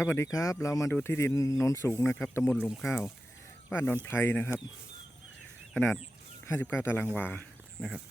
ครับสวัสดีครับ เรามาดูที่ดินนนสูงนะครับตำบลหลุมข้าวบ้านดอนไพรนะครับ ขนาด 59 ตารางวานะครับ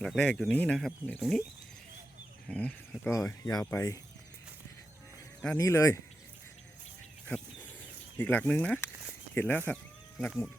หลักแรกอยู่นี้นะครับเนี่ยตรงนี้ฮะแล้วก็ยาวไปด้านนี้เลยครับ อีกหลักหนึ่งนะ เห็นแล้วครับ หลักหมุด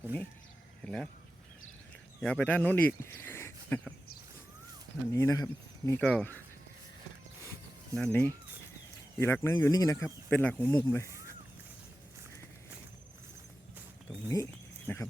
ตรงนี้เห็นแล้ว ยาวไปด้านโน้นอีกนะครับด้านนี้นะครับ นี่ก็ด้านนี้ อีกหลักหนึงอยู่นี่นะครับ เป็นหลักของมุมเลย ตรงนี้นะครับ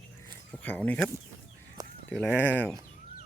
ขาวๆนี่ครับเจอแล้ว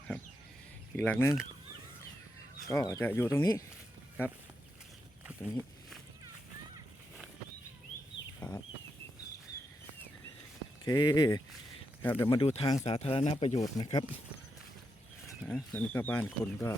ครับ อีกหลักหนึงก็จะอยู่ตรงนี้ครับ ตรงนี้ครับโอเคครับเดี๋ยวมาดูทางสาธารณประโยชน์นะครับนะแล้วนี่ก็บ้านคนก็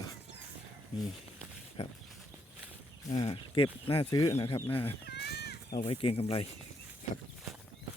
มี เก็บหน้าซื้อนะครับหน้าเอาไว้เก็งกำไรครับ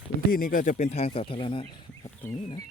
พื้นที่นี้ก็จะเป็นทางสาธารณะครับตรงนี้นะ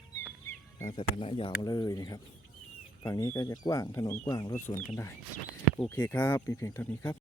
ทางสาธารณะยาวมาเลยนะครับ ฝั่งนี้ก็จะกว้างถนนกว้างรถสวนกันได้ โอเคครับมีเพียงเท่านี้ครับ